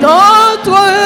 notre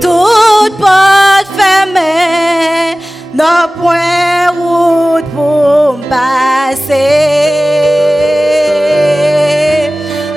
Toute porte fermée, nos point route pour passer.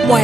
Moi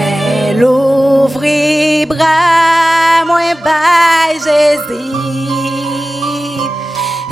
l'ouvrir bras, moi bas Jésus.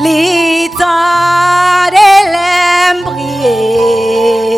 Les temps de prier.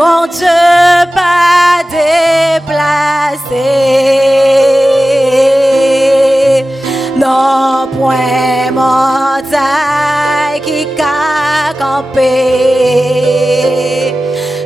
Mon Dieu pas déplacé. Non point montagne qui a campé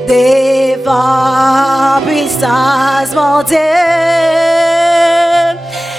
devant puissance mon Dieu.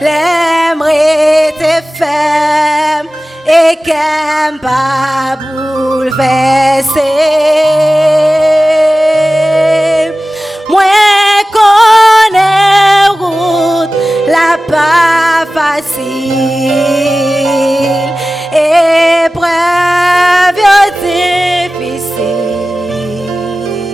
L'aimerait tes ferme et qu'aime pas bouleverser. La pas facile épreuve difficile.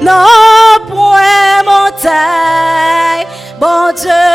Non point montagne, bon Dieu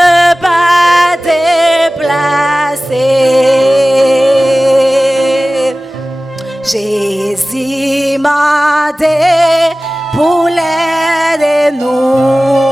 pas déplacé. Jésus m'a pour l'aider nous.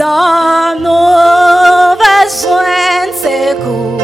Non, nous besoin de secours.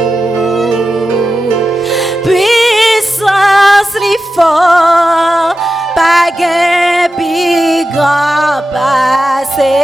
Puissance li fort, pas gain pi grand passé.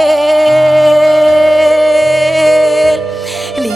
Li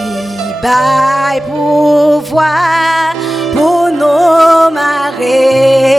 pouvoir pour nous marrer.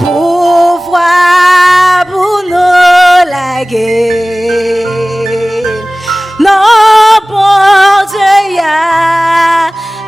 Pouvoir pour nous laguer.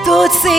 Toutes circonstances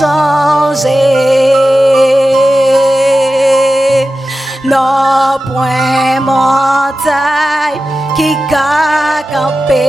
changées. Non, point montagne qui a campé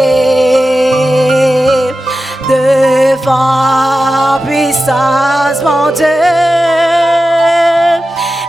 devant puissance, mon Dieu.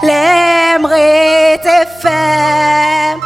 L'aimerait tes ferme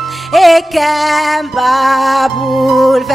qu'aime pas bouleverser.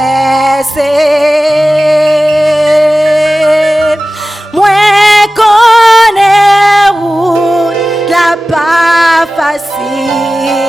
Moi connais route la pas facile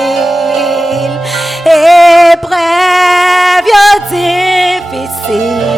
épreuve difficile.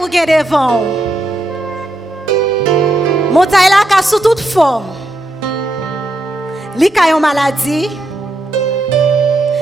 Ou gen devant? Montagne là qui sous toute forme. Li ka maladie,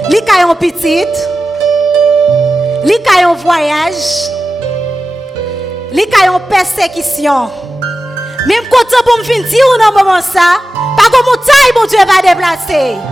li ka yon petite, li ka voyage, li ka persécution. Même quand pour me fin dire ou dans moment ça, pas comme montagne mon Dieu va déplacer.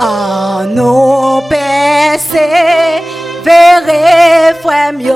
En nous persévérer, frère mieux.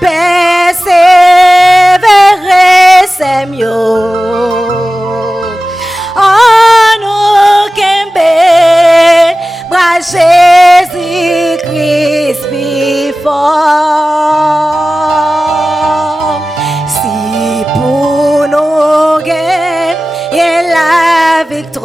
Persévérer, c'est mieux.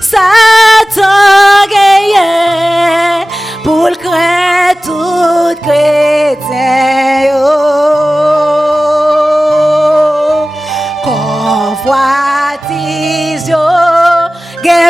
Satan pour le créer tout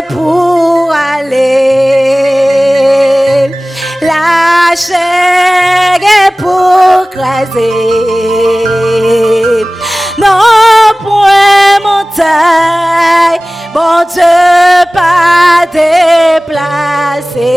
pour aller. Chair est pour craser. Point montagne, bon Dieu pas déplacer.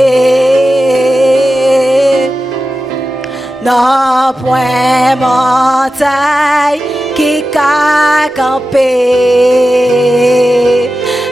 Non, point montagne qui a campé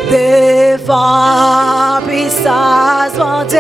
devant puissance, mon Dieu.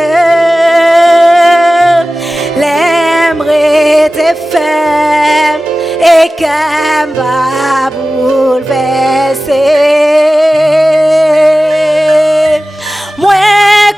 L'aimerait tes ferme et qu'elle va bouleverser. Moi,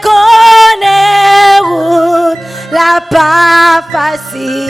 connais route, la pas facile.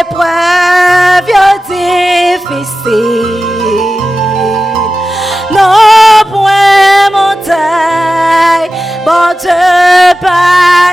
Épreuve difficile. Non, point montagne, bon Dieu pas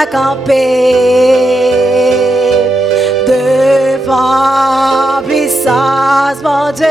a campé devant puissance, mon Dieu.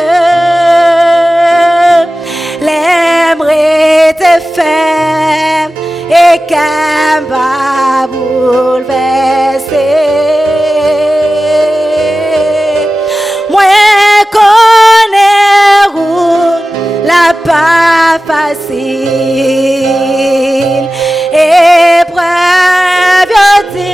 L'aimerait te faire et qu'elle va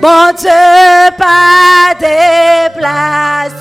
bon Dieu pas déplacer.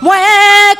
Moi,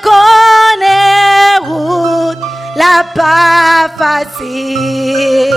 connais route, la pas facile.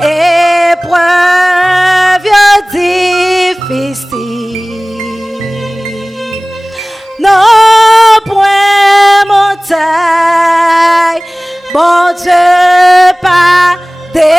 Épreuve difficile. Non, point montagne, bon Dieu pas déplacer.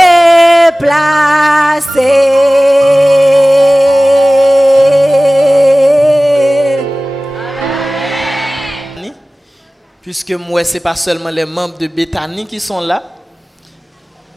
Puisque moi, ce n'est pas seulement les membres de Bethany qui sont là.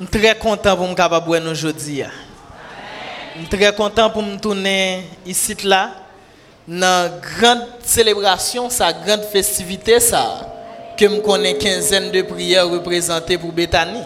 Je suis très content pour me capable aujourd'hui. Je suis très content pour me tourner ici là dans grande célébration, sa grande festivité ça que me connais quinzaine de prières représentées pour Bethany.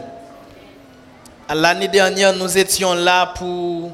L'année dernière, nous étions là pour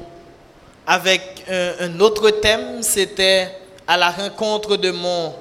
avec un, autre thème, c'était à la rencontre de mon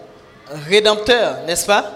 rédempteur, n'est-ce pas?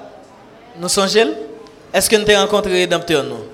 Nous Est-ce que nous avons rencontré rédempteur nous?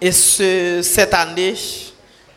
Et ce, cette année,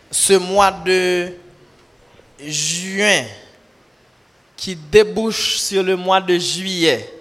ce mois de juin qui débouche sur le mois de juillet,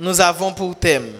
nous avons pour thème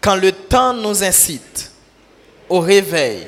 quand le temps nous incite au réveil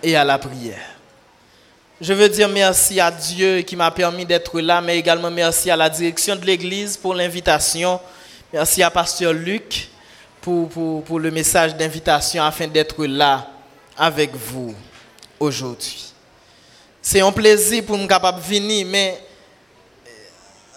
et à la prière. Je veux dire merci à Dieu qui m'a permis d'être là, mais également merci à la direction de l'Église pour l'invitation. Merci à Pasteur Luc pour, pour, pour le message d'invitation afin d'être là avec vous aujourd'hui. C'est un plaisir pour nous capable de venir, mais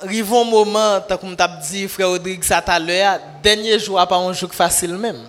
arrivons un moment, comme t'a dit frère Rodrigue ça tout à l'heure, dernier jour pas un jour facile même.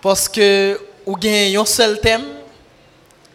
Parce que ou gagne un seul thème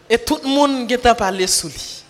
et tout le monde qui parler sous lui.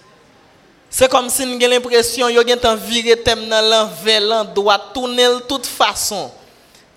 C'est comme si nous avons l'impression yo gen virer thème dans l'envers, l'endroit, tourner de toute façon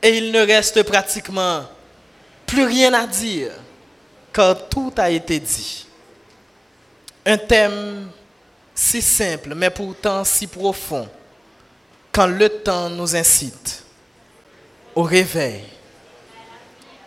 et il ne reste pratiquement plus rien à dire car tout a été dit. Un thème si simple, mais pourtant si profond, quand le temps nous incite au réveil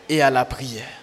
et à la prière.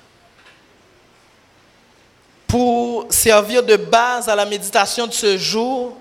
Pour servir de base à la méditation de ce jour,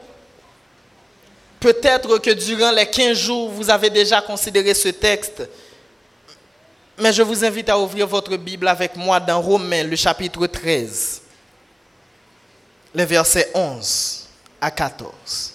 Peut-être que durant les 15 jours, vous avez déjà considéré ce texte. Mais je vous invite à ouvrir votre Bible avec moi dans Romains, le chapitre 13, les versets 11 à 14.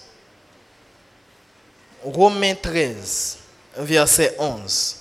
Romains 13, versets 11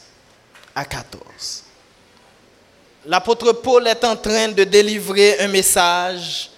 à 14. L'apôtre Paul est en train de délivrer un message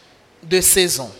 de saison.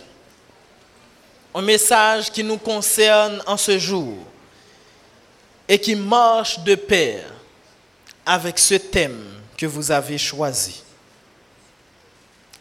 Un message qui nous concerne en ce jour et qui marche de pair avec ce thème que vous avez choisi.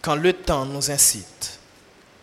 Quand le temps nous incite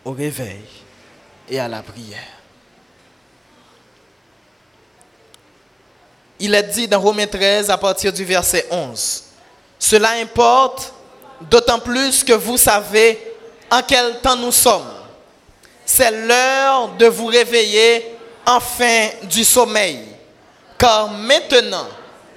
au réveil et à la prière. Il est dit dans Romains 13 à partir du verset 11. Cela importe d'autant plus que vous savez en quel temps nous sommes. C'est l'heure de vous réveiller enfin du sommeil. Car maintenant,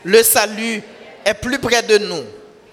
le salut est plus près de nous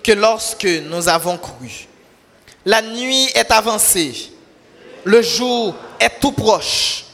que lorsque nous avons cru. La nuit est avancée. Le jour est tout proche.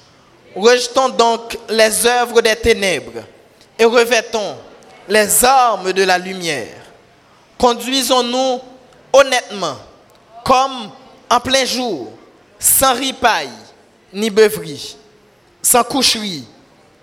Rejetons donc les œuvres des ténèbres et revêtons les armes de la lumière. Conduisons-nous honnêtement, comme en plein jour, sans ripaille ni beuverie, sans coucherie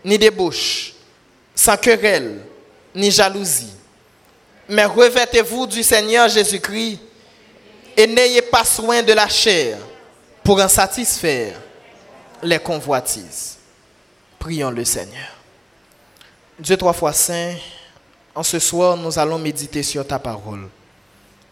ni débauche, sans querelle ni jalousie. Mais revêtez-vous du Seigneur Jésus-Christ et n'ayez pas soin de la chair pour en satisfaire les convoitises. Prions le Seigneur. Dieu trois fois saint, en ce soir, nous allons méditer sur ta parole.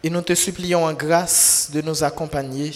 Et nous te supplions en grâce de nous accompagner,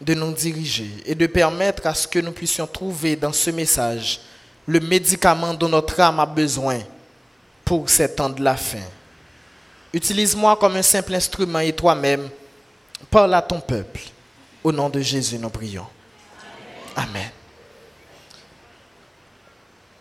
de nous diriger et de permettre à ce que nous puissions trouver dans ce message le médicament dont notre âme a besoin pour ces temps de la fin. Utilise-moi comme un simple instrument et toi-même, parle à ton peuple. Au nom de Jésus, nous prions. Amen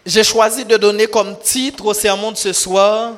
j'ai choisi de donner comme titre au sermon de ce soir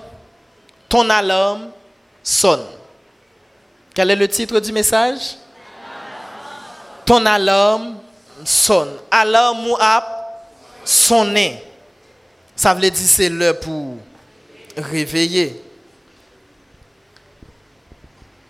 Ton alarme sonne. Quel est le titre du message Ton alarme sonne. Alarme ou ap sonner. Ça veut dire c'est l'heure pour réveiller.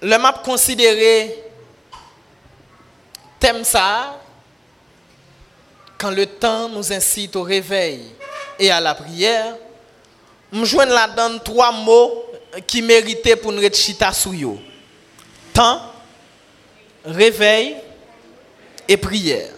Le map considéré thème ça? Quand le temps nous incite au réveil et à la prière, je joindre là-dedans trois mots qui méritaient pour nous chita sous Temps, réveil et prière.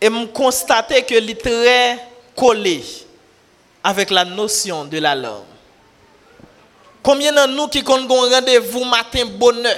Et je constaté que est très collé avec la notion de l'alarme. Combien de nous qui avons rendez-vous matin bonheur?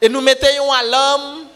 Et nous mettons alarme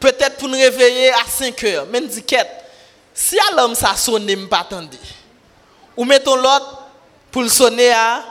peut-être pour nous réveiller à 5 heures. Mais nous disons, si l'homme ça sonne, je ne pas. Ou mettons l'autre pour le sonner à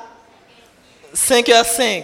5h05.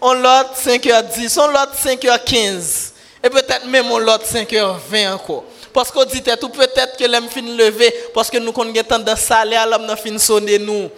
On l'autre 5h10, on l'autre 5h15. Et peut-être même on l'autre 5h20 encore. Parce qu'on dit tout peut-être que l'homme fin lever parce que nous connaissons tendance à aller à l'homme fin sonner nous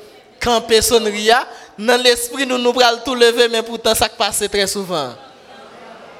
camper sonnerie dans l'esprit nous nous pral tout lever mais pourtant ça passe très souvent.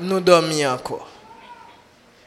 Nous dormons encore.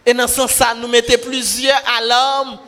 Et dans ce sens, nous mettait plusieurs alarmes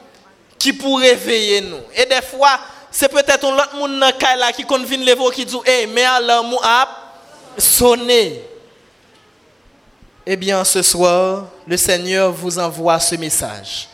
qui pourraient réveiller nous. Et des fois, c'est peut-être un autre monde qui convient lever qui dit "Hey, mais alarme a sonné." Eh bien, ce soir, le Seigneur vous envoie ce message.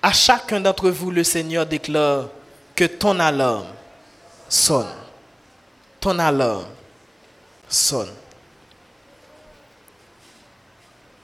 À chacun d'entre vous, le Seigneur déclare que ton alarme sonne. Ton alarme sonne.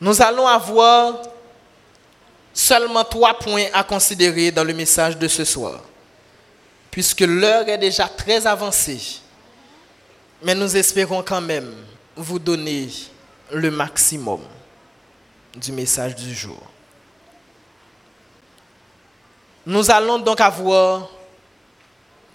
Nous allons avoir seulement trois points à considérer dans le message de ce soir, puisque l'heure est déjà très avancée. Mais nous espérons quand même vous donner le maximum du message du jour. Nous allons donc avoir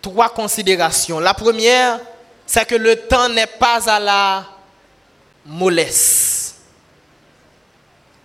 trois considérations. La première, c'est que le temps n'est pas à la mollesse.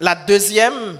La deuxième,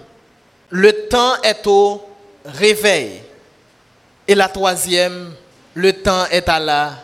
le temps est au réveil. Et la troisième, le temps est à la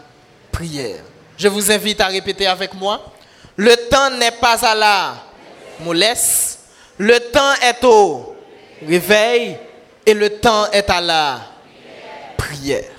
prière. Je vous invite à répéter avec moi. Le temps n'est pas à la mollesse. Le temps est au réveil et le temps est à la prière.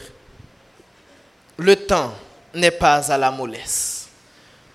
Le temps n'est pas à la mollesse.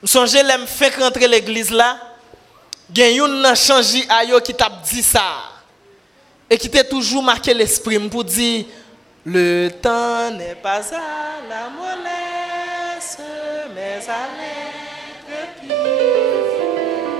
Vous songez, l'aime fait rentrer l'église là, il y a un changé ayo qui t'a dit ça. Et qui t'a toujours marqué l'esprit pour dire le temps n'est pas à la mollesse, mais à.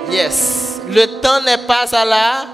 Yes, le temps n'est pas à la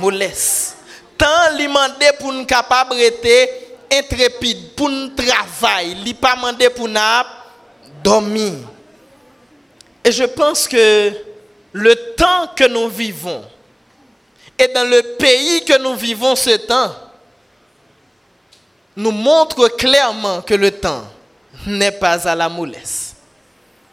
mollesse. Temps demandé pour nous capable d'être intrépide, pour nous travailler, il pas demandé pour nous dormir. Et je pense que le temps que nous vivons et dans le pays que nous vivons ce temps nous montre clairement que le temps n'est pas à la mollesse.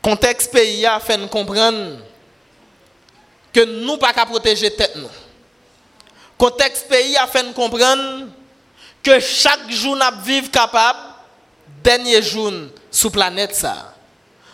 Contexte pays a fait nous comprendre que nous pas qu'à protéger tête nous. Contexte pays a fait nous comprendre que chaque jour nous vivons capable dernier jour sous planète ça.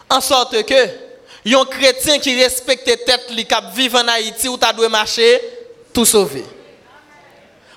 En sorte que un chrétien qui respecte tête cap vivre en Haïti ou ta doit marcher tout sauver.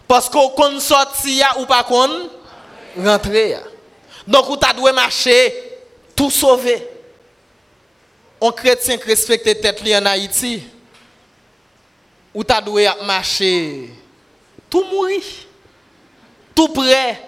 Parce qu'on kon sorti ou pas kon rentrer. Donc ou ta doit marcher tout sauver. Un chrétien qui respecte tête en Haïti ou ta doit marcher tout mourir. Tout prêt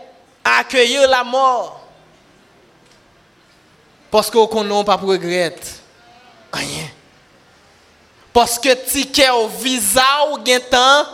à accueillir la mort. Parce qu'on n'a pas regret. Parce que ticket au visa ou temps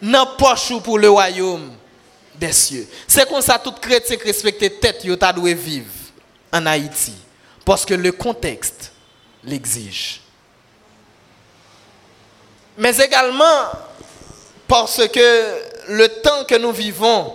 n'a poche pour le royaume des cieux. C'est comme ça tout chrétien qui respecte tête yo ta vivre en Haïti parce que le contexte l'exige. Mais également parce que le temps que nous vivons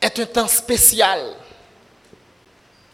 est un temps spécial.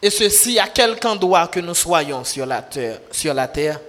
Et ceci à quelque endroit que nous soyons sur la terre. Sur la terre.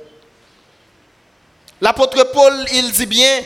L'apôtre Paul, il dit bien,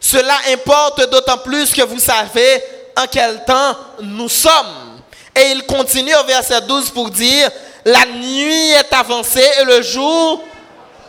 cela importe d'autant plus que vous savez en quel temps nous sommes. Et il continue au verset 12 pour dire, la nuit est avancée et le jour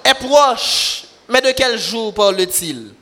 est proche. Mais de quel jour parle-t-il?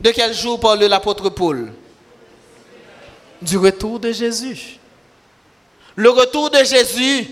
De quel jour parle l'apôtre Paul? Du retour de Jésus. Le retour de Jésus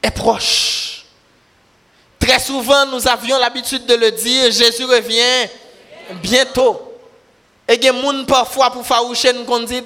est proche. Très souvent, nous avions l'habitude de le dire, Jésus revient bientôt. Et il y a des gens parfois pour faroucher nous qu'on dit,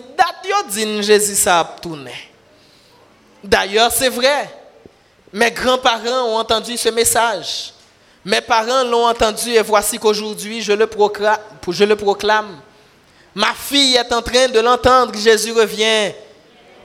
Jésus ça tourné. D'ailleurs, c'est vrai. Mes grands-parents ont entendu ce message. Mes parents l'ont entendu et voici qu'aujourd'hui, je le proclame. Ma fille est en train de l'entendre, Jésus revient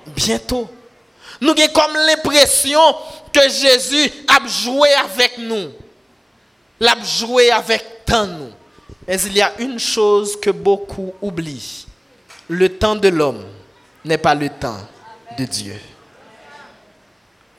bientôt. Nous avons comme l'impression que Jésus a joué avec nous. Il a joué avec tant nous. Mais il y a une chose que beaucoup oublient. Le temps de l'homme n'est pas le temps de Dieu.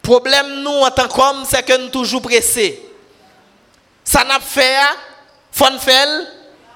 Problème nous en tant qu'homme, c'est que nous toujours pressés. Ça n'a fait, faut faire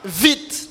vite.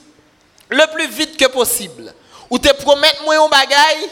Le plus vite que possible. Ou te promettre moi un bagage,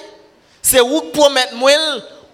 c'est ou promettre moi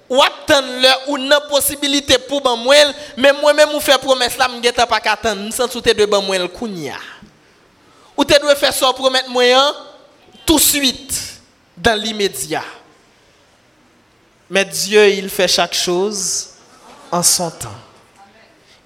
ou attendre ou une possibilité pour ban mais moi même ou faire promesse là m'geta pas attendre sans tout de ban kounya. Ou te doit faire ça promettre moi tout de suite dans l'immédiat. Mais Dieu, il fait chaque chose en son temps.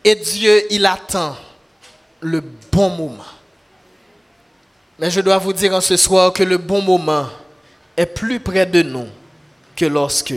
Et Dieu, il attend le bon moment. Mais je dois vous dire en ce soir que le bon moment est plus près de nous que lorsque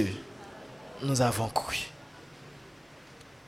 nous avons cru.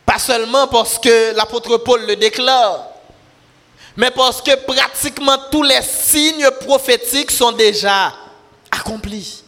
Pas seulement parce que l'apôtre Paul le déclare, mais parce que pratiquement tous les signes prophétiques sont déjà accomplis.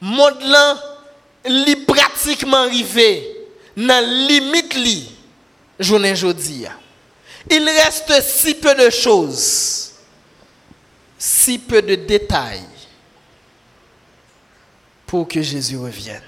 Monde là, est pratiquement arrivé dans limite li journée. Il reste si peu de choses, si peu de détails pour que Jésus revienne.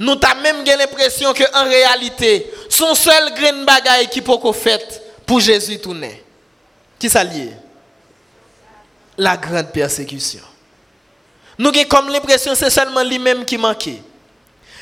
Nous avons même l'impression qu'en réalité, son seul grain bagaille qui peut fait pour Jésus tourner. Qui s'allie La grande persécution. Nous avons comme l'impression que c'est seulement lui-même qui manquait.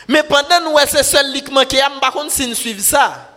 Mais pendant nous, c'est seul qui manquait, par contre, si nous ça,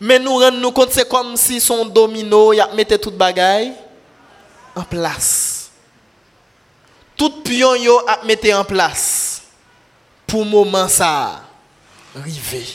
Mais nous rendons compte c'est comme si son domino mettait toute bagaille en place. Tout pion yo a mettait en place pour moment ça arriver.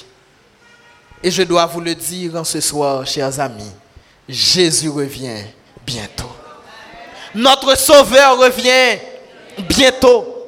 Et je dois vous le dire en ce soir, chers amis, Jésus revient bientôt. Notre Sauveur revient bientôt.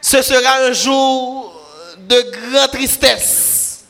Ce sera un jour de grande tristesse.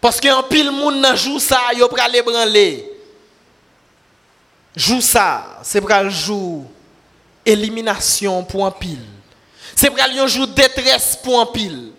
Parce qu'un pile monde joue ça, yo pral ébranler. Joue ça, c'est le jour élimination pour un pile. C'est pour un jour détresse pour un pile.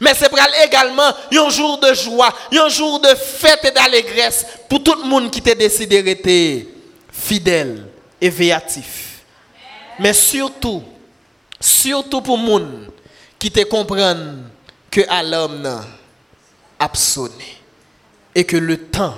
Mais c'est pour également un jour de joie, un jour de fête et d'allégresse pour tout le monde qui t'a décidé d'être fidèle et véatif. Mais surtout, surtout pour les gens qui te comprennent que l'homme a et que le temps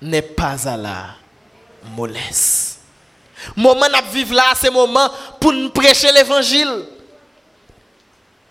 n'est pas à la mollesse. Moment à vivre là, c'est moment pour nous prêcher l'évangile.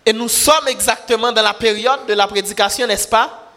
Et nous sommes exactement dans la période de la prédication, n'est-ce pas?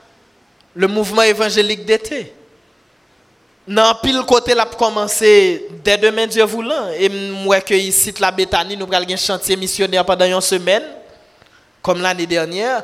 Le mouvement évangélique d'été. Dans pile côté là commencer dès demain Dieu voulant et moi que ici la Béthanie nous allons un chantier missionnaire pendant une semaine comme l'année dernière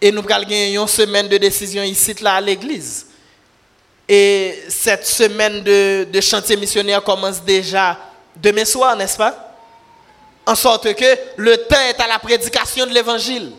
et nous allons une semaine de décision ici là à l'église. Et cette semaine de, chantier missionnaire commence déjà demain soir, n'est-ce pas? En sorte que le temps est à la prédication de l'évangile.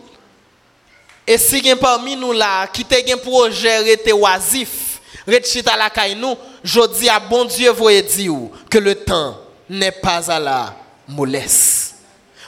Et si quelqu'un parmi nous là, qui a un projet été oisif, à la caille nous, je dis à bon Dieu, vous dire que le temps n'est pas à la mollesse.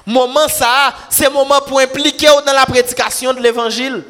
Moment ça, c'est moment pour impliquer dans la prédication de l'évangile.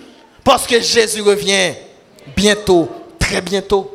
Parce que Jésus revient bientôt, très bientôt.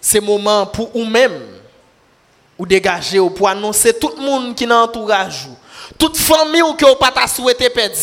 C'est moment pour vous-même ou dégager pour annoncer tout le monde qui dans entourage toute famille ou qui n'a pas souhaité perdre.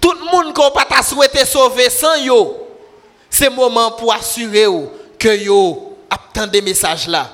Tout le monde qui n'a pas souhaité sauver sans yo. C'est moment pour assurer que yo attend des messages là.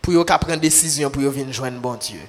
Pour yo prendre décision pour yo venir joindre bon Dieu.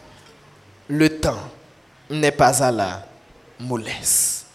Le temps n'est pas à la mollesse.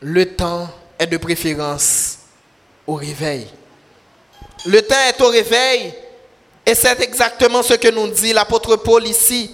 Le temps est de préférence au réveil le temps est au réveil et c'est exactement ce que nous dit l'apôtre Paul ici.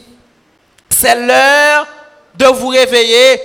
C'est l'heure de vous réveiller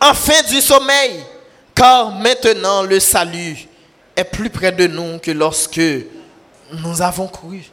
enfin du sommeil, car maintenant le salut est plus près de nous que lorsque nous avons cru.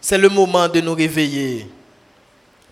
C'est le moment de nous réveiller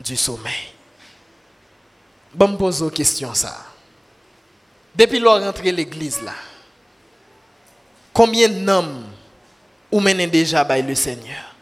du sommeil. Bon, me pose une question ça. Depuis leur rentrée l'église là, combien d'hommes ou menez déjà by le Seigneur?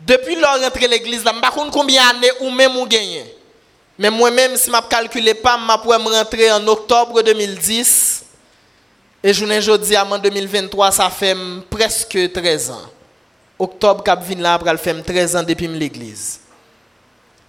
Depuis leur rentrée l'église, je ne sais pas combien d'années ou même ou gagné. Mais moi-même, si je ne calcule pas, je pourrais rentrer en octobre 2010. Et je ne dis en 2023, ça fait presque 13 ans. Octobre, cap vin là, après, fait 13 ans depuis l'église.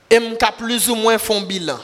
Et je plus ou moins fait un bilan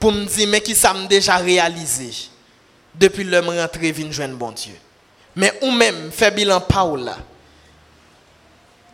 pour me dire, mais qui ça m'a déjà réalisé? Depuis le rentrée, vin joindre bon Dieu. Mais ou même, fait bilan Paula.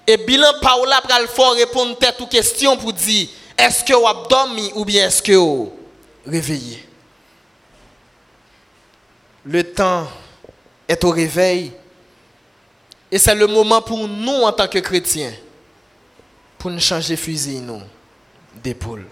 Et bilan Paola pral fort répondre tête ou question pour dire est-ce que vous avez dormi ou bien est-ce que vous réveillé. Le temps est au réveil et c'est le moment pour nous en tant que chrétiens pour nous changer fusil nous d'épaule.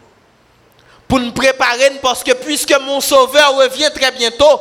Pour nous préparer parce que puisque mon sauveur revient très bientôt,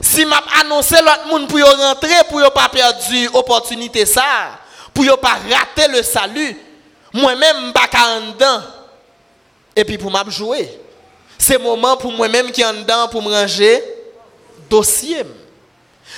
si m'a annoncé l'autre monde pour rentrer pour ne pas perdre l'opportunité ça pour ne pas rater le salut, moi-même, je suis en dedans. Et puis pour m'a jouer. C'est le moment pour moi-même qui en dedans pour me ranger dossier.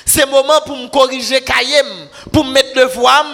C'est le moment pour me corriger cahier, pour me mettre le voix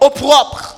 au propre.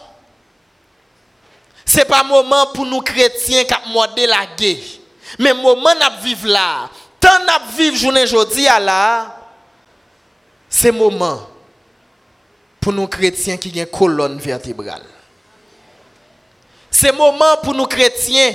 Ce n'est pas le moment pour nous chrétiens qui modé la guerre. Mais le moment où vivre là, tant nous vivre journée aujourd'hui là, c'est le moment pour nous chrétiens qui une colonne vertébrale. C'est moment pour nous chrétiens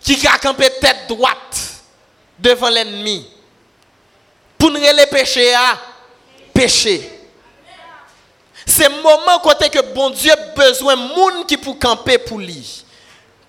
qui ont campé tête droite devant l'ennemi. Pour nous les péchés à pécher. C'est le moment côté que bon Dieu a besoin de monde qui pour camper pour lui,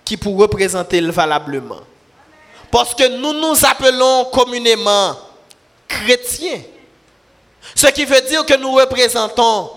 qui pour représenter le valablement. Parce que nous nous appelons communément chrétiens. Ce qui veut dire que nous représentons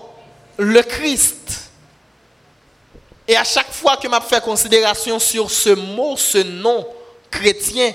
le Christ. Et à chaque fois que m'a fait considération sur ce mot, ce nom chrétien,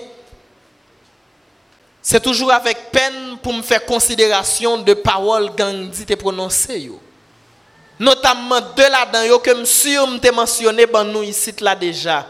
c'est toujours avec peine pour me faire considération de paroles Gandhi te prononcées. yo. Notamment de là-dedans que monsieur m'te mentionné ben nous ici là déjà.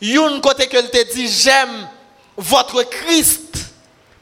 Youn côté que te dit j'aime votre Christ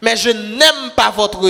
mais je n'aime pas votre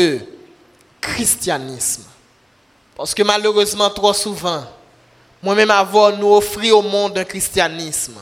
christianisme. Parce que malheureusement trop souvent moi-même avoir nous offrir au monde un christianisme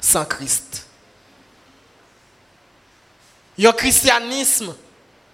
sans Christ. Un christianisme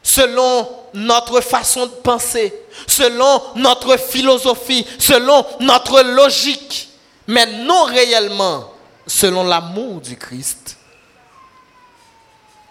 selon notre façon de penser, selon notre philosophie, selon notre logique, mais non réellement selon l'amour du Christ.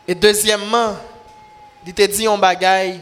Et deuxièmement, il te dit un bagaille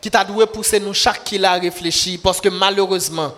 qui t'a doué pousser nous chaque qui l'a réfléchi parce que malheureusement,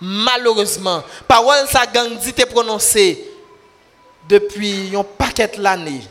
malheureusement, parole ça Gandhi te prononcée depuis un paquet l'année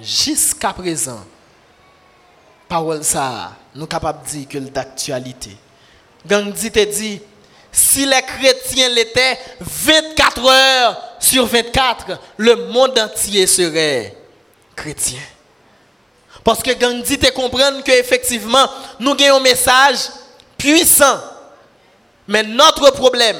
jusqu'à présent. Parole ça, nous sommes capables de dire que d'actualité. Gandhi te dit, si les chrétiens l'étaient 24 heures sur 24, le monde entier serait chrétien. Parce que Gandhi te comprendre que effectivement, nous avons un message puissant. Mais notre problème,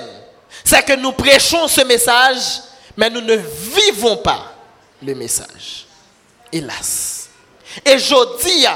c'est que nous prêchons ce message, mais nous ne vivons pas le message. Hélas. Et je dis,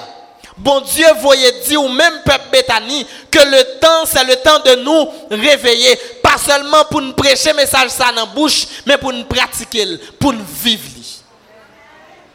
bon Dieu voyait dire au même peuple Bethany que le temps, c'est le temps de nous réveiller. Pas seulement pour nous prêcher message ça dans la bouche, mais pour nous pratiquer, pour nous vivre.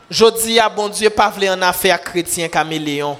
Je dis à bon Dieu, pas en affaire chrétien caméléon.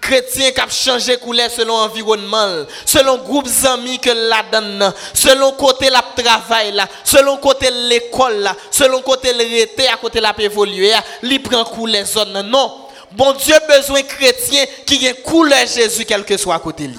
Chrétien qui a changé couleur selon l'environnement, selon groupe d'amis que la donne, selon côté la travail selon côté l'école là, selon côté le à côté la évoluer, il prend couleur zone non. Bon Dieu besoin chrétien qui ait couleur Jésus quel que soit à côté lié.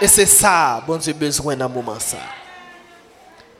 Et c'est ça, bon Dieu besoin dans moment ça.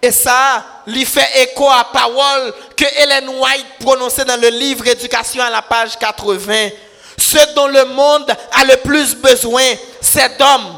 Et ça, lui fait écho à parole que Hélène White prononçait dans le livre Éducation à la page 80. Ce dont le monde a le plus besoin, c'est d'hommes.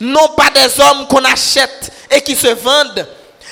Non pas des hommes qu'on achète et qui se vendent,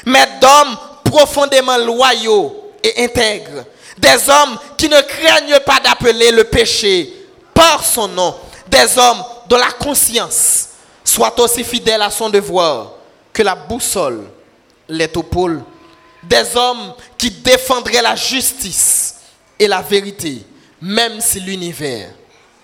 mais d'hommes profondément loyaux et intègres. Des hommes qui ne craignent pas d'appeler le péché par son nom. Des hommes dont la conscience soit aussi fidèle à son devoir que la boussole les topôles, des hommes qui défendraient la justice et la vérité, même si l'univers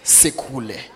s'écroulait.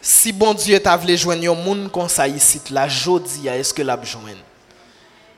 Si bon Dieu t'a voulu joindre un monde comme ça ici, la jodi est-ce que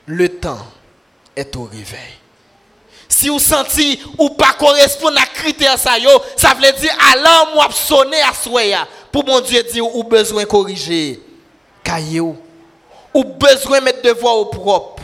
Le temps est au réveil. Si vous sentez ou pas correspond à critère ça yo, ça veut dire alors moi sonner à soya pour mon Dieu dire ou besoin corriger caillou ou besoin mettre de voix au propre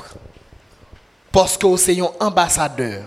parce que vous êtes un ambassadeur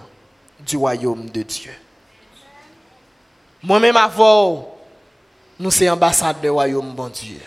du royaume de Dieu. Moi-même avant, nous sommes ambassadeurs du royaume de Dieu.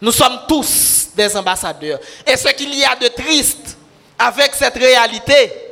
Nous sommes tous des ambassadeurs. Et ce qu'il y a de triste avec cette réalité,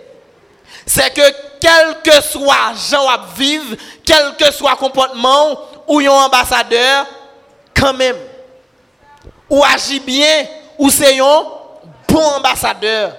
c'est que quel que soit gens à quel que soit comportement, ou un ambassadeur, quand même, ou agit bien, ou c'est un bon ambassadeur.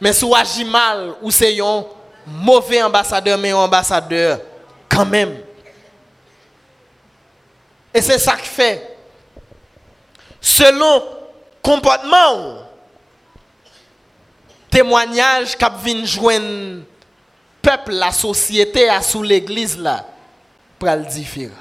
Mais si vous agit mal, ou c'est un mauvais ambassadeur, mais un ambassadeur quand même. Et c'est ça qui fait. Selon comportement, témoignage qu'a vient joindre peuple, la société, à sous l'église là, pour le différent.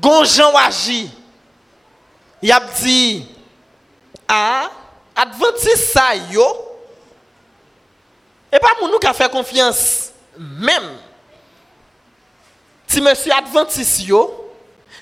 Gonjan agit. Il a dit, ah, Adventiste ça yo, et pas mon nous qui a fait confiance même. Si monsieur Adventiste yo,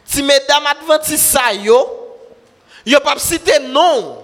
si mesdames Adventiste ça yo, yo pas citer non.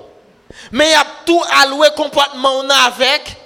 Mais il y a tout alloué comportement avec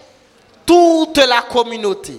toute la communauté.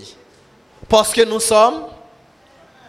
Parce que nous sommes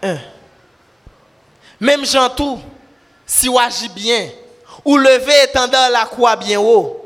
un. Même Jean tout, si on agit bien, ou lever étendant la croix bien haut,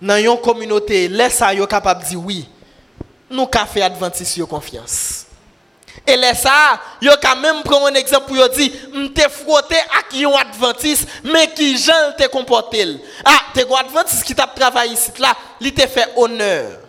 dans une communauté, laisse ça capable de dire oui, nous fait adventiste confiance. Et là, ça, yo quand même prend un exemple pour dire, m'te frotté avec un adventiste, mais qui j'en te comporté. Ah, un adventiste qui t'a travaillé ici, là, il te fait honneur.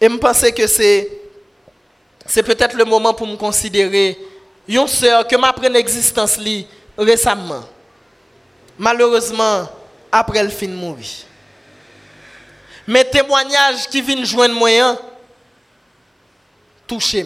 Et je pense que c'est, c'est peut-être le moment pour me considérer une sœur que m'a pris l'existence récemment. Malheureusement, après le fin de mourir. Mes témoignages qui viennent joindre moi, touché.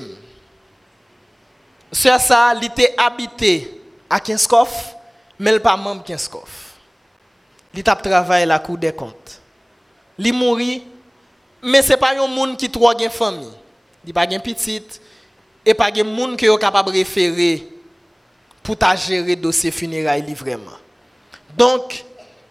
Sœur ça, il était habité à Kinskoff, mais il pas membre Kinskoff. Il a travaillé à la Cour des comptes. Il mourit, mais ce n'est pas un monde qui a une famille. Il pas une petite et pas un monde qui est capable de référer pour gérer le dossier funérailles vraiment. Donc,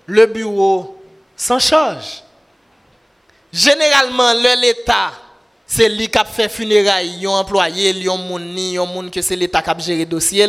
le bureau s'en charge. Généralement, l'État c'est lui qui fait funérailles, un employé, un monde, un monde que c'est l'État qui a géré le dossier,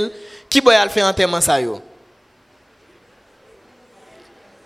qui va faire enterrement ça? Dans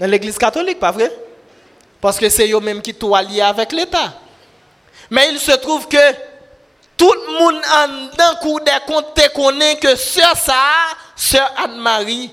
l'église catholique, pas vrai? Parce que c'est eux même qui sont liés avec l'État. Mais il se trouve que tout le monde en d'un coup des comptes connaît que sœur ça, sœur Anne-Marie,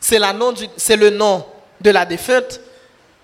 c'est le nom de la défunte.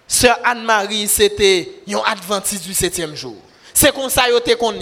Sœur Anne-Marie, c'était un adventiste du septième jour. C'est comme ça que qu'on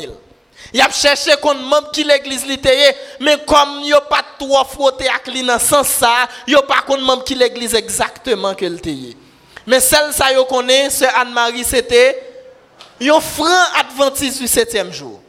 Il a cherché qu'on membre qui l'église littéraire, mais comme il pas trop frotté avec sens ça, il pas qu'on membre qui l'église exactement que le Mais celle ça yo connaît, c'est Anne-Marie c'était un franc adventiste du septième jour.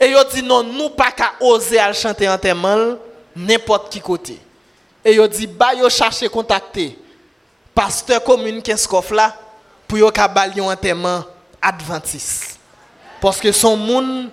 Et il dit non, nous pas qu'à oser chanter en témoin n'importe qui côté. Et il dit bah yo chercher contacter pasteur commune Kenskoff là pour yo ka un témoin adventiste. Parce que son monde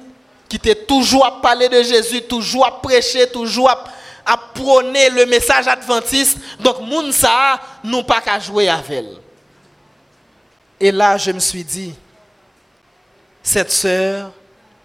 qui était toujours à parler de Jésus, toujours à prêcher, toujours à, prôner le message adventiste. Donc, monde ça, nous pas qu'à jouer avec elle. Et là, je me suis dit, cette sœur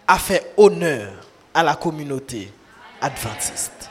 a fait honneur à la communauté adventiste.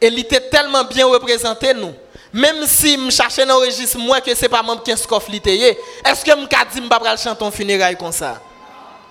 Elle était tellement bien représentée, nous. Même si je cherchais le registre, moi, que ce n'est pas membre qui est est-ce que je dis que je vais chanter un funérail comme ça?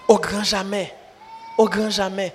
Au grand jamais. Au grand jamais.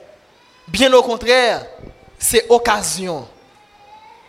Bien au contraire, c'est occasion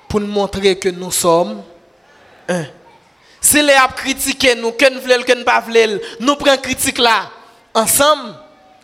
pour nous montrer que nous sommes un. Si les a critiqué nous, que nous voulons, que nous pas voulons, nous prenons critique là, ensemble,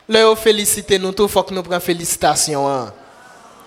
leur féliciter nous, il faut que nous prenions félicitations hein.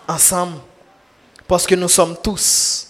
ensemble. Parce que nous sommes tous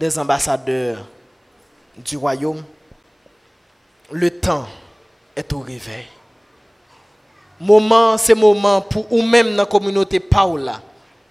des ambassadeurs du royaume, le temps est au réveil. Moment, c'est moment pour ou même dans la communauté Paula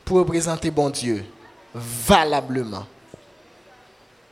pour représenter bon Dieu valablement.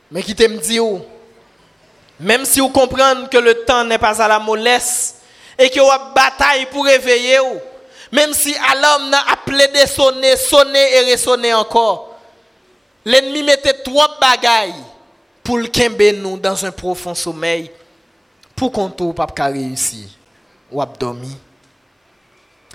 Mais qui t'aime dire, même si vous comprenez que le temps n'est pas à la mollesse et que vous bataille pour réveiller, même si l'homme n'a appelé de sonner, sonner et ressonner encore, L'ennemi mettait trois bagailles pour le nous dans un profond sommeil pour qu'on ne pas réussir ou dormir.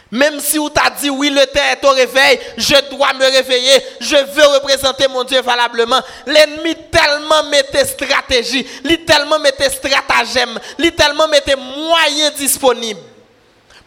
Même si vous t'a dit oui, le temps est au réveil, je dois me réveiller, je veux représenter mon Dieu valablement. L'ennemi tellement mettait stratégie, il tellement mettait stratagème, il tellement mettait moyens disponibles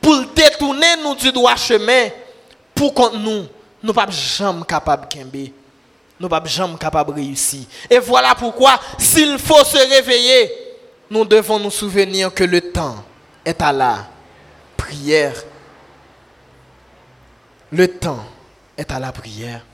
pour détourner nous du droit chemin pour qu'on nous, nous pas jamais capables de nous ne sommes jamais capables de réussir. Et voilà pourquoi, s'il faut se réveiller, nous devons nous souvenir que le temps est à la prière. Le temps est à la prière.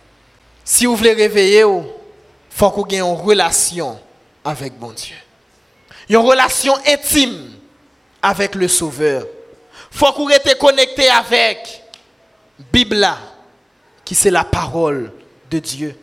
Si vous voulez réveiller, il faut que vous ayez une relation avec bon Dieu. Une relation intime avec le Sauveur. Il faut que vous connecté avec Bible, qui c'est la parole de Dieu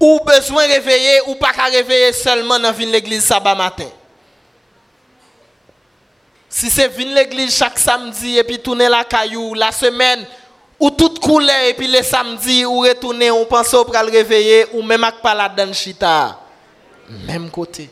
ou besoin réveiller ou pas qu'à réveiller seulement dans l'église sabbat matin. Si c'est venir l'église chaque samedi et puis tourner la caillou la semaine ou toute couleur et puis le samedi ou retourner on pense au le réveiller ou même avec pas la chita même côté.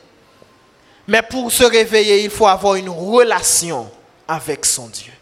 Mais pour se réveiller, il faut avoir une relation avec son Dieu.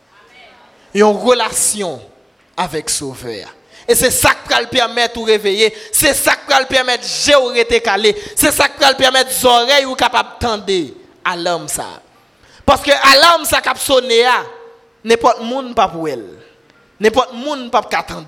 Une relation avec Sauveur. Et c'est ça qui va le permettre de réveiller. C'est ça qui va le permettre de calé. C'est ça qui va le permettre les oreilles ou capable tendre à l'homme ça. Parce que à l'homme ça cap sonné n'importe monde pas pour elle. N'importe monde pas qu'attendre.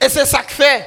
Et c'est ça que fait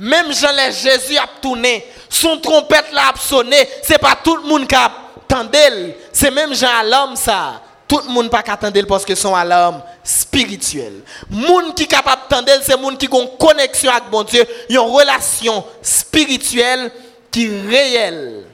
même Jean les Jésus a tourné, son trompette l'a sonné, c'est pas tout le monde qui attendait, c'est même Jean à l'homme ça. Tout le monde pas attendre parce que son alarme spirituel. Monde qui capable d'attendre, c'est monde qui a une connexion avec bon Dieu, une relation spirituelle qui est réelle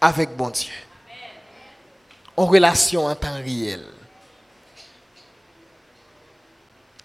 avec bon Dieu. En relation en temps réel.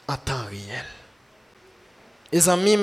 En temps réel. Les amis,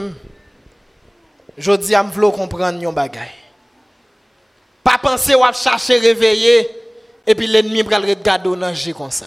je dis à me comprendre yon bagay. Pas penser ou chercher réveiller et puis l'ennemi va le regarder dans comme ça.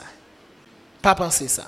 Pas penser ça.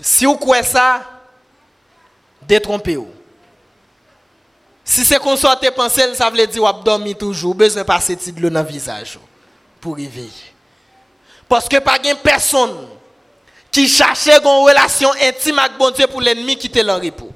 Si vous croyez ça, détrompez-vous. Si c'est qu'on sorte penser, ça veut dire que vous dormez toujours, besoin de passer de dans le visage pour réveiller. Parce que pas personne qui cherche une relation intime avec bon Dieu pour l'ennemi quitter leur repos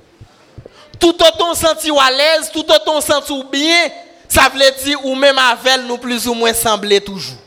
tout autant senti à l'aise, tout autant senti bien, ça veut dire ou même avec nous plus ou moins sembler toujours.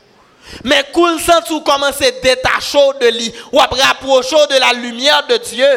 Mais cool senti ou commencer à détacher de lui, ou à rapprocher de la lumière de Dieu,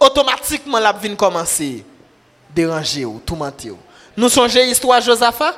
automatiquement la vie à déranger ou tout mentir. Nous songez l'histoire de Josaphat?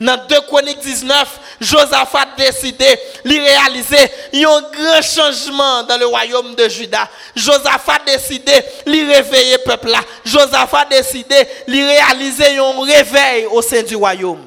Dans 2 Chroniques 19, Josaphat décidé de réaliser un grand changement dans le royaume de Juda. Josaphat décidé de réveiller le peuple là. Josaphat décidé de réaliser un réveil au sein du royaume.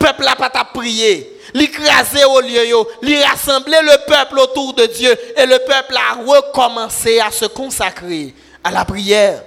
Le peuple n'a pas prié, l'écraser au lieu, lui rassembler le peuple autour de Dieu et le peuple a recommencé à se consacrer à la prière.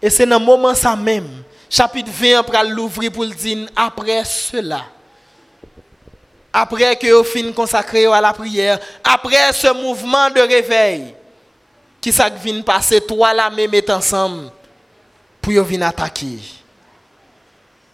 Et c'est dans ce moment ça même chapitre 20 pour l'ouvrir pour le dire après cela. Après que vous fin consacré à la prière, après ce mouvement de réveil, qui ça vient passer toi là même ensemble pour venir attaquer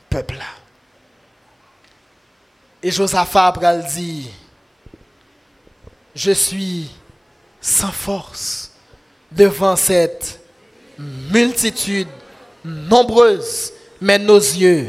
peuple là. Et Josaphat après dit je suis sans force devant cette multitude nombreuses, mais nos yeux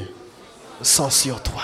sont sur toi.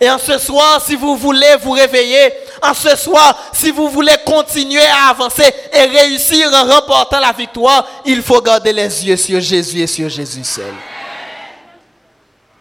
Et en ce soir, si vous voulez vous réveiller, en ce soir, si vous voulez continuer à avancer et réussir en remportant la victoire, il faut garder les yeux sur Jésus et sur Jésus seul.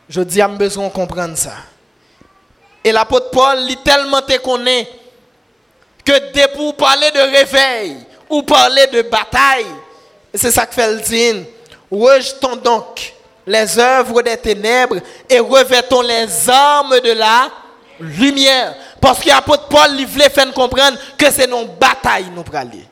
Je dis à besoin de comprendre ça. Et l'apôtre Paul, il tellement te connaît que dès pour parler de réveil ou parler de bataille, c'est ça que fait le dire Rejetons donc les œuvres des ténèbres et revêtons les armes de la lumière. Parce que l'apôtre Paul il voulait faire comprendre que c'est une bataille nous aller.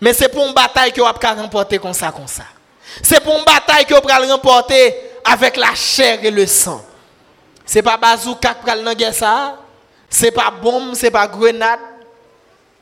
Mais c'est pour une bataille que vous remporter comme ça, comme ça. C'est pour une bataille que vous remporter avec la chair et le sang. C'est pas bazooka qui ça. C'est pas bombe, c'est pas grenade.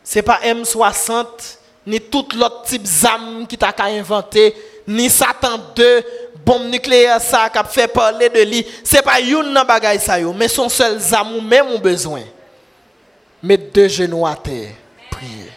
C'est pas M60 ni tout l'autre type d'armes qui t'a inventé ni Satan 2, bombe nucléaire ça qui fait parler de lui. Ce n'est pas une nan ça mais son seul amour même ont besoin. Mettre deux genoux à terre, prier.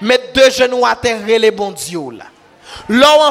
Mettre deux genoux à terre, les bon Dieu là.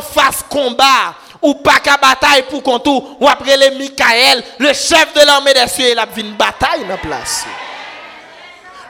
Face combat, ou pas qu'à bataille pour contour, ou après les Michael, le chef de l'armée des cieux, il a une bataille dans place.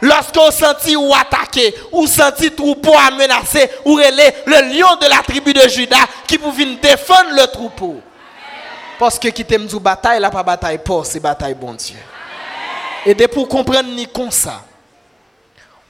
Lorsque vous sentez ou attaqué, ou sentez troupeau à menacer, ou relais le lion de la tribu de Judas qui venir défendre le troupeau. Parce que qui t'aime du bataille, là pas bataille pour, c'est bataille bon Dieu. Et de pour comprendre ni comme ça.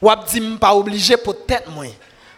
Ou dit pas obligé pour tête moi.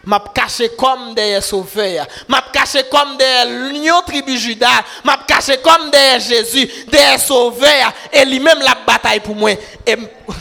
M'a caché comme des sauveurs, m'a caché comme des lions tribu Judas, m'a caché comme des Jésus, des sauveurs et lui-même la bataille pour moi et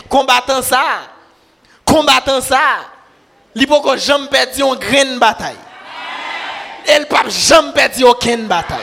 combattant ça combattant ça, il faut que jamais perdu une grande bataille. Elle peut jamais perdre aucune bataille.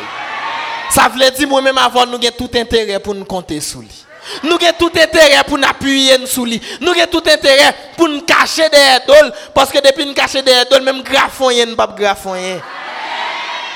Ça veut dire moi-même avant nous avons tout intérêt pour nous compter sur lui. Nous avons tout intérêt pour nous appuyer sur lui. Nous avons tout intérêt pour nous cacher des idoles. Parce que depuis nous cacher des idoles, même grafon, nous pas grafon.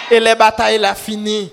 Et les batailles là fini.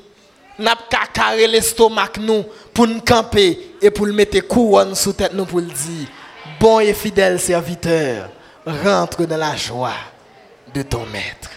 Nous avons carré l'estomac nous pour nous camper et pour mettre couronne sous tête nous pour le dire bon et fidèle serviteur, rentre dans la joie de ton maître.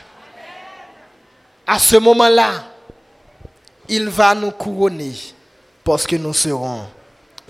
À ce moment-là, il va nous couronner parce que nous serons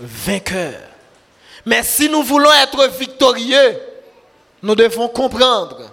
vainqueurs. Mais si nous voulons être victorieux, nous devons comprendre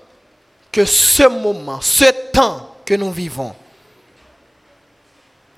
que ce moment, ce temps que nous vivons,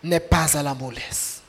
n'est pas à la mollesse.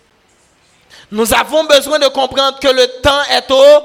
Nous avons besoin de comprendre que le temps est au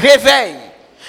réveil,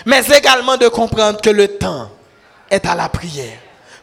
mais également de comprendre que le temps est à la prière.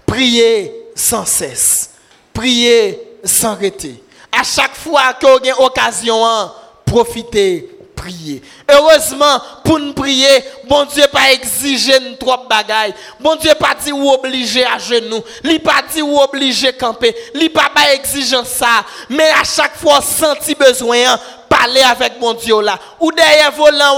Priez sans cesse, priez sans arrêter. À chaque fois qu'on a occasion, profitez prier. Heureusement, pour nous prier, bon Dieu pas exiger nous trop bagaille. Bon Dieu pas dit ou obligé à genoux. Il pas dit ou obligé camper. Il pas pas exigeant ça. Mais à chaque fois, senti besoin, hein, parler avec bon Dieu là. Ou derrière volant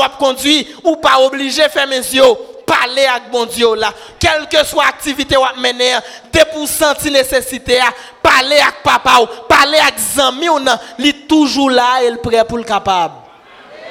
ou conduit, ou pas obligé faire mes yeux parler avec bon Dieu là. Quelle que soit l'activité ou mener, dès pour sentir nécessité, parler avec papa ou parler avec zami ou non, il est toujours là et il prêt pour le capable.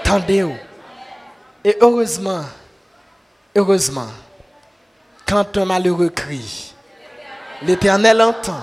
Attendez-vous. Et heureusement, heureusement, quand un malheureux crie, l'Éternel entend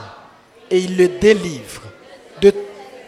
et il le délivre de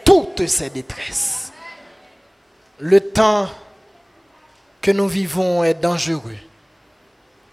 toutes ses détresses. Le temps que nous vivons est dangereux.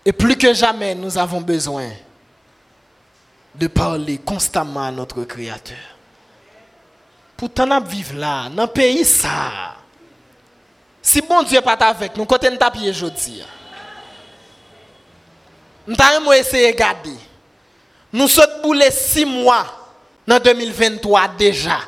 Et plus que jamais, nous avons besoin de parler constamment à notre Créateur. Pourtant, nous vivons là, dans le pays ça. Si bon Dieu n'est pas avec nous, côté nous tapis aujourd'hui. Nous avons essayé de regarder. Nous sommes boulés six mois dans 2023 déjà.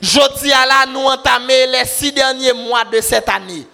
Jeudi à là, nous entamons les six derniers mois de cette année.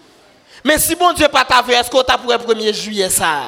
Mais si bon Dieu pas avec, est-ce qu'on t'a pour le 1er juillet ça?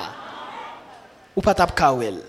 Ou pas t'a kawel?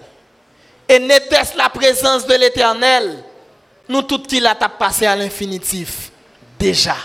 Et n'était-ce la présence de l'éternel? Nous tout qui l'a passé à l'infinitif. Déjà.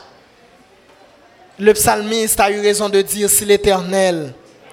Le psalmiste a eu raison de dire si l'éternel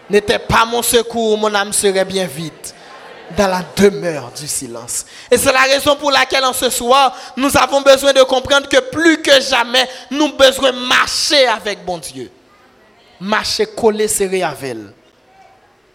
n'était pas mon secours, mon âme serait bien vite dans la demeure du silence. Et c'est la raison pour laquelle en ce soir, nous avons besoin de comprendre que plus que jamais, nous avons besoin de marcher avec bon Dieu. Marcher, coller, serrer avec elle.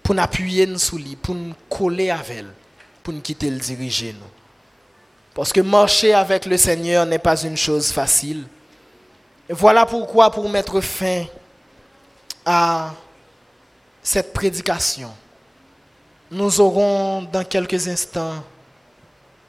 Pour nous appuyer sous lui, pour nous coller avec elle, pour nous quitter le diriger nous. Parce que marcher avec le Seigneur n'est pas une chose facile. Et voilà pourquoi, pour mettre fin à cette prédication, nous aurons dans quelques instants,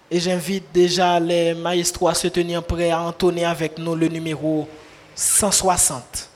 et j'invite déjà les maestros à se tenir prêts à entonner avec nous le numéro 160.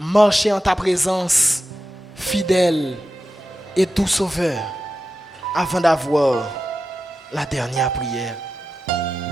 Marcher en ta présence, fidèle et tout sauveur, avant d'avoir la dernière prière.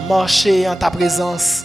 Marcher en ta présence,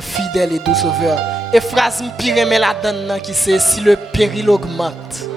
fidèle et doux sauveur. Et phrase mais la donne qui c'est si le péril augmente,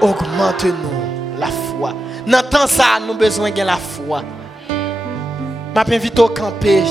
augmente-nous la foi. Dans temps ça, nous besoin de la foi. Je m'invite au camper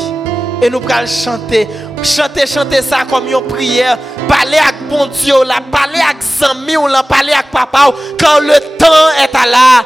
et nous allons chanter. Chanter, chanter ça comme une prière. Parler avec bon Dieu, là, parler avec Zami ou parler avec papa. Quand le temps est à la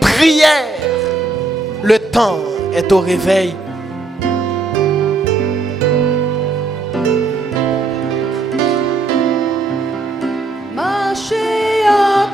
prière, le temps est au réveil.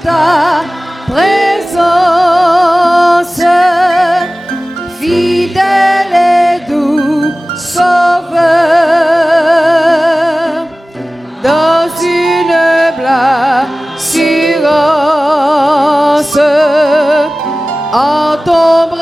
ta présence, fidèle en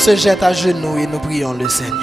se jette à genoux et nous prions le Seigneur.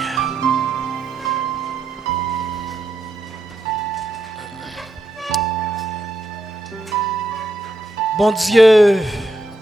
Bon Dieu,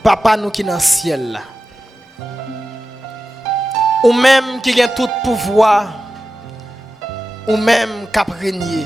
papa nous qui dans le ciel. Ou même qui a tout pouvoir, ou même qui a régné.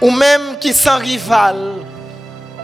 Ou même qui sans rival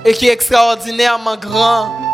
et qui est extraordinairement grand.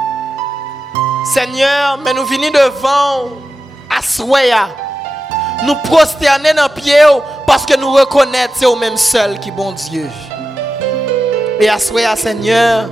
Seigneur, mais nous venons devant à. Nous prosterner dans pied parce que nous reconnaissons c'est au même seul qui bon Dieu. Et à Seigneur,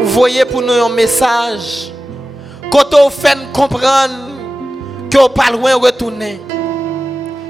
vous voyez pour nous un message. Quand on fait comprendre que vous pas loin retourner.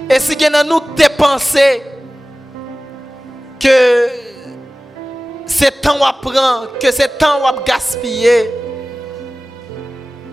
Et si nous nous pensé que c'est temps à prendre, que c'est temps à gaspiller.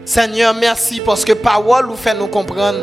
Seigneur, merci parce que parole nous fait nous comprendre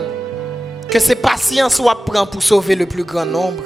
que c'est patience qu'on prend pour sauver le plus grand nombre.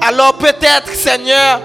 Alors peut-être, Seigneur,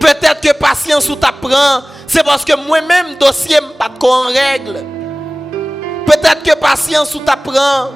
peut-être que patience ou t'apprend, c'est parce que moi-même, dossier pas en règle. Peut-être que patience ou t'apprend,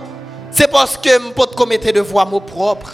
c'est parce que je peux commettre de voix mot propre.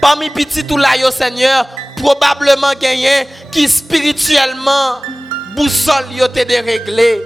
Parmi petits tout là, Seigneur, probablement qui spirituellement boussole yo été déréglé.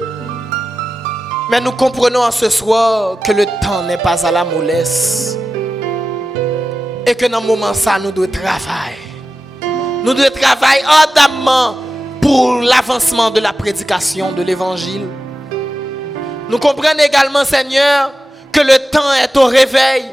Mais nous comprenons ce soir que le temps n'est pas à la mollesse. Et que dans ce moment ça, nous devons travailler. Nous devons travailler ardemment pour l'avancement de la prédication de l'évangile. Nous comprenons également, Seigneur, que le temps est au réveil.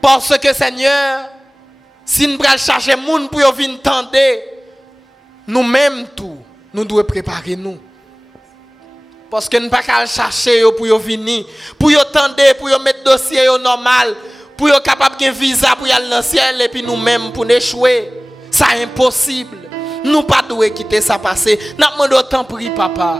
Parce que, Seigneur, si nous allons chercher gens pour venir tendre, nous-mêmes tout, nous devons préparer nous. Parce que nous ne pouvons pas chercher pour venir, pour tendre, pour mettre le dossier normal, pour être capable de visa pour aller dans le ciel et puis nous-mêmes pour échouer. C'est impossible. Nous ne pas quitter ça passer. Nous demandons autant pour papa.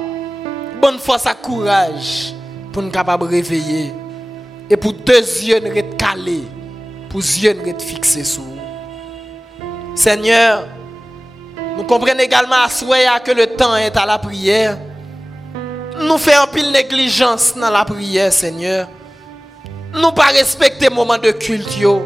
Bonne force et courage pour nous capables réveiller. Et pour deux yeux nous être calés, pour yeux nous être fixés sur Seigneur, nous comprenons également à que le temps est à la prière. Nous faisons un pile négligence dans la prière, Seigneur. Nous pas respecter le moment de culte. Yo.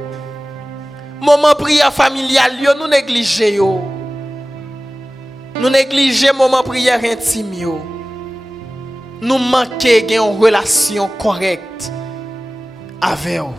Moment prière familial, nous négligeons. Nous négligeons le moment prière intime. Nous manquons une relation correcte avec vous.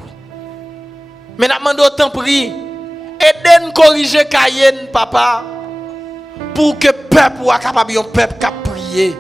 Mais nous demandons autant prier. Aidez-nous corriger Cayenne, papa, pour que le peuple soit capable de peuple qui prier.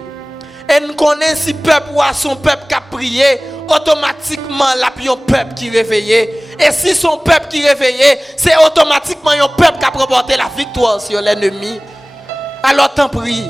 Et nous connaissons si le peuple ou son peuple qui a prié, automatiquement, la un peuple qui réveillé. Et si son peuple qui réveillé, c'est automatiquement un peuple qui a remporté la victoire sur l'ennemi. Alors, t'en prie.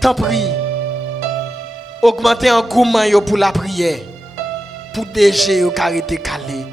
T'en prie. Augmentez un gourmand pour la prière. Pour déjà, au carité calé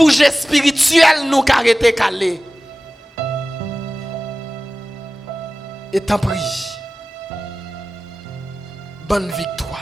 pour spirituel nous arrêter calé. Et t'en prie. Bonne victoire.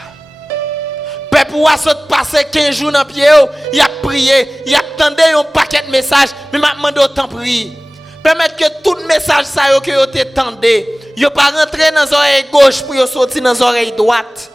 Peuple a se passer 15 jours dans pied, il a prié, il a attendu un paquet de messages, mais m'a demandé autant prier. Que tout message ça que vous t'entendez, yo pas rentrer dans l'oreille gauche pour sortir dans l'oreille droite.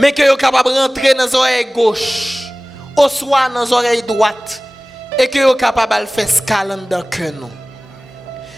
Mais que vous capable rentrer dans l'oreille gauche au soir dans les oreilles droites et que vous capable de faire escale dans nous.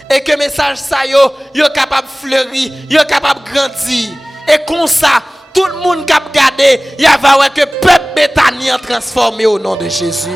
Et que message ça yo, yo capable fleurir, yo capable grandir. Et comme ça, tout le monde qui a regardé, il y a que le peuple a transformé au nom de Jésus.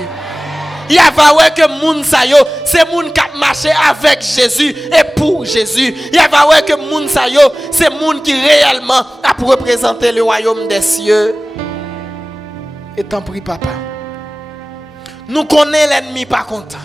Il y a que moun sa yo, c'est moun qui a marché avec Jésus et pour Jésus. Il y a que moun sa yo, c'est moun qui réellement a pour représenter le royaume des cieux. Et t'en prie papa. Nous connaissons l'ennemi pas content.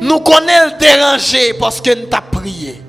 Nous connaissons le déranger parce que nous avons prié.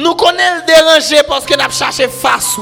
Nous connaissons le déranger parce que nous cherché face.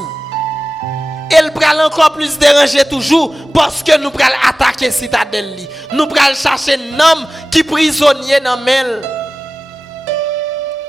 Et il pral encore plus déranger toujours parce que nous pral attaquer citadelle. Nous pral chercher un homme qui prisonnier dans mel.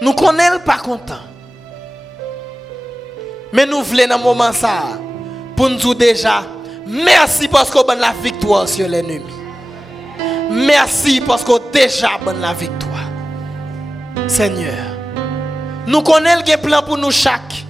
Nous connaissons pas content. Mais nous voulons dans moment ça pour nous dire déjà Merci parce qu'on a la victoire sur l'ennemi. Merci parce qu'on déjà la victoire. Seigneur, nous connaissons le plan pour nous chaque.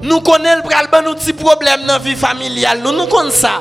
Nous connaissons le petits problèmes dans la vie familiale. Nous nous connaissons ça.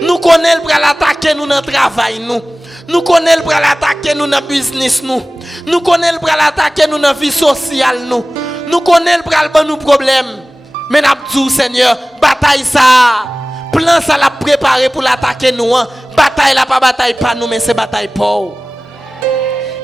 Nous connaissons le attaquer nous dans le travail nous. Nous connaissons le attaquer nous dans le business nous. Nous connaissons le attaquer nous dans la vie sociale nous. Nous connaissons le problèmes. Mais nous Seigneur, bataille ça. Plan ça l'a préparé pour l'attaquer nous. hein. Bataille là pas bataille pas nous mais c'est bataille pour.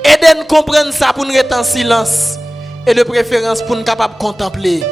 Aidez-nous comprendre ça pour nous être en silence. Et de préférence pour nous capables de contempler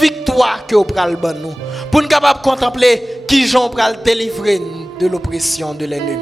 victoire que pral ban nous. Pour nous capables de contempler qui Jean pral délivrer de l'oppression de l'ennemi.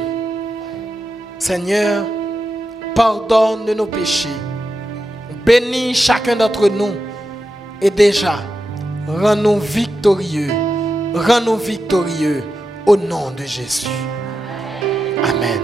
Seigneur, pardonne nos péchés. Bénis chacun d'entre nous. Et déjà, rends-nous victorieux. Rends-nous victorieux au nom de Jésus. Amen.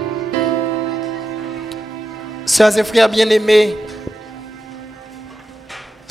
Sœurs et frères bien-aimés,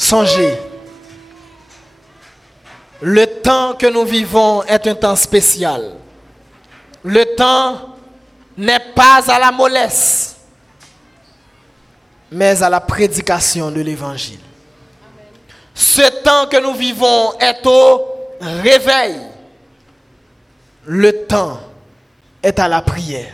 songez. Le temps que nous vivons est un temps spécial. Le temps n'est pas à la mollesse, mais à la prédication de l'évangile. Ce temps que nous vivons est au réveil. Le temps est à la prière.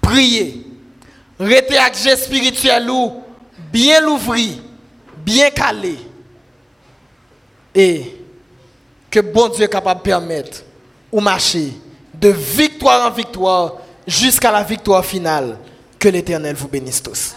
Priez. Restez avec spirituel ou bien l'ouvrir, bien calé. Et que bon Dieu est capable de permettre ou marcher de victoire en victoire jusqu'à la victoire finale. Que l'Éternel vous bénisse tous.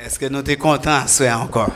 Est-ce que nous sommes contents ce encore?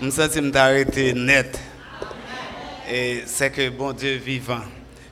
Nous sentons arrêté net. Et c'est que bon Dieu vivant.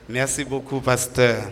Merci beaucoup, pasteur.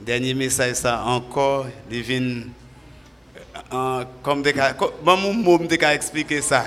Dernier message, ça encore, divine. euh, comme bon, mon mot me cas expliquer ça.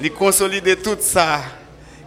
Il consolider tout ça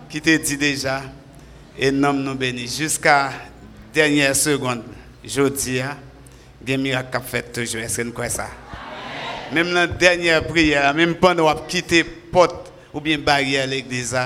qui te dit déjà. Et nom nous bénit jusqu'à dernière seconde. Jeudi, il y a un miracle qui fait toujours. Est-ce que nous croyons ça? Même la dernière prière, même pendant qu'on quitter porte ou bien barrière l'église,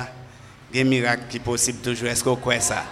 il y a un miracle qui est possible toujours. Est-ce que vous croyez ça?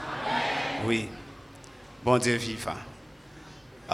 Oui. Bon Dieu vivant.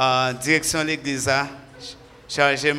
En direction de l'église, chargez